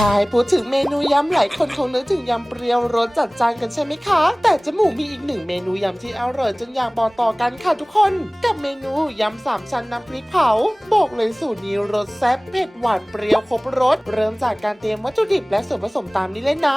ให้พูดถึงเมนูยำหลายคนคงนึกถึงยำเปรี้ยวรสจัดจานกันใช่ไหมคะ แต่จมูกมีอีกหนึ่งเมนูยำที่อร่อยจนอยากบอกต่อกันค่ะทุกคน กับเมนูยำสามชั้นน้ำพริกเผา บอกเลยสูตรนี้รสแซ่บเผ็ดหวานเปรี้ยวครบรส เริ่มจากการเตรียมวัตถุดิบและส่วนผสมตามนี้เลยนะ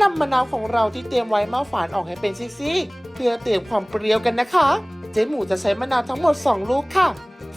นำมะนาวของเราที่เตรียมไว้มาฝานออกให้เป็นซี่ๆเพื่อเตรียมความเปรี้ยวกันนะคะ เจ๊หมูจะใช้มะนาวทั้งหมด 2 ลูกค่ะ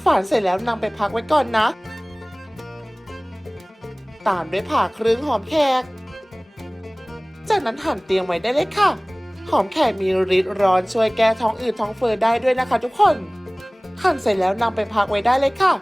ฝานเสร็จแล้วนำไปพักไว้ก่อนนะ ตามด้วยผ่าครึ่งหอมแขก จากนั้นหั่นเตรียมไว้ได้เลยค่ะ หอมแขกมีฤทธิ์ร้อนช่วยแก้ท้องอืดท้องเฟ้อได้ด้วยนะคะ ทุกคน หั่นเสร็จแล้วนำไปพักไว้ได้เลยค่ะ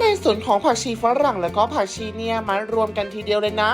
ในส่วนของผักชีฝรั่งแล้วก็ผักชีเนี่ยมารวมกันทีเดียวเลยนะ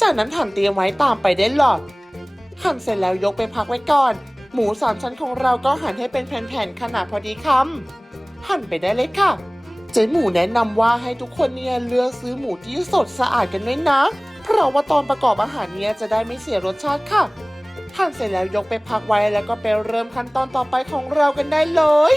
จากนั้นหั่นเตรียมไว้ตามไปได้หลอด หั่นเสร็จแล้วยกไปพักไว้ก่อน หมูสามชั้นของเราก็หั่นให้เป็นแผ่นๆขนาดพอดีคำหั่นไปได้เลยค่ะ เจ๊หมูแนะนำว่าให้ทุกคนเนี่ยเลือกซื้อหมูที่สดสะอาดกันด้วยนะ เพราะว่าตอนประกอบอาหารเนี่ยจะได้ไม่เสียรสชาติค่ะหั่นเสร็จแล้วยกไปพักไว้แล้วก็ไปเริ่มขั้นตอนต่อไปของเรากันได้เลย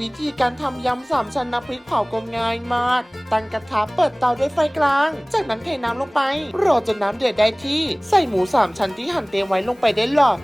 วิธีการทำยำสามชั้นน้ำพริกเผาก็ง่ายมาก ตั้งกระทะเปิดเตาด้วยไฟกลาง จากนั้นเทน้ำลงไป รอจนน้ำเดือดได้ที่ใส่หมูสามชั้นที่หั่นเตรียมไว้ลงไปได้หลอด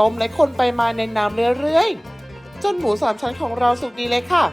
ต้มและคนไปมาในน้ำเรื่อยๆ จนหมูสามชั้นของเราสุกดีเลยค่ะ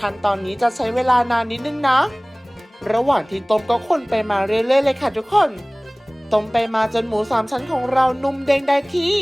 ขั้นตอนนี้จะใช้เวลานานนิดนึงนะ ระหว่างที่ต้มก็คนไปมาเรื่อยๆเลยค่ะทุกคน ต้มไปมาจนหมูสามชั้นของเรานุ่มเด้งได้ที่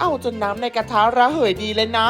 เอาจนน้ำในกระทะระเหยดีเลยนะ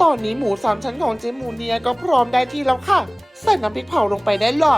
ตอนนี้หมูสามชั้นของเจหมูเนียก็พร้อมได้ที่แล้วค่ะ ใส่น้ำพริกเผาลงไปได้หลอ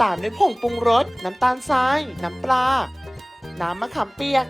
ตามด้วยผงปรุงรส น้ำตาลทราย น้ำปลา น้ำมะขามเปียก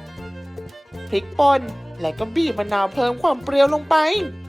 พริกป่น และก็บีบมะนาวเพิ่มความเปรี้ยวลงไป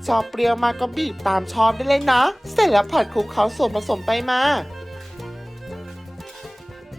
ชอบเปรี้ยวมากก็บีบตามชอบได้เลยนะ เสร็จแล้วผัดคลุกเคล้าส่วนผสมไปมา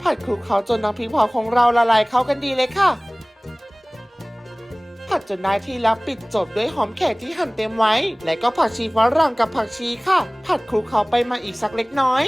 ผัดคลุกเคล้าจนน้ำพริกเผาของเราละลายเข้ากันดีเลยค่ะ ผัดจนได้ที่แล้วปิดจบด้วยหอมแขกที่หั่นเต็มไว้ และก็ผักชีฝรั่งกับผักชีค่ะ ผัดคลุกเคล้าไปมาอีกสักเล็กน้อย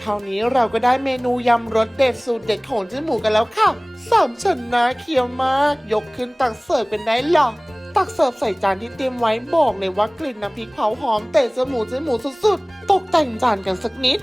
เท่านี้เราก็ได้เมนูยำรสเด็ดสูตรเด็ดของเจ๊หมูกันแล้วค่ะสามชั้นนะเคี้ยวมาก ยกขึ้นตักเสิร์ฟเป็นได้หรอตักเสิร์ฟใส่จานที่เตรียมไว้บอกเลยว่ากลิ่นน้ำพริกเผาหอมเตะจมูกเจ๊หมูสุดๆ ตกแต่งจานกันสักนิด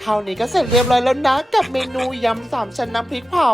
เท่านี้ก็เสร็จเรียบร้อยแล้วนะกับเมนูยำสามชั้นน้ำพริกเผา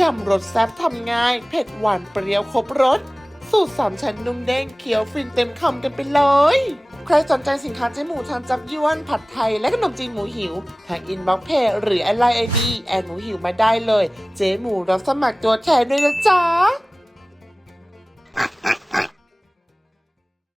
ยำรสแซ่บทำง่าย เผ็ดหวานเปรี้ยวครบรส สูตรสามชั้นนุ่มเด้งเคี้ยวฟินเต็มคำกันไปเลย ใครสนใจสินค้าเจ๊หมูทำจับยวนผัดไทย และขนมจีนหมูหิว ทางอินบ็อกเพจหรือแอดไลน์ไอดีแอดหมูหิวมาได้เลย เจ๊หมูรับสมัครตัวแทนด้วยนะจ๊ะ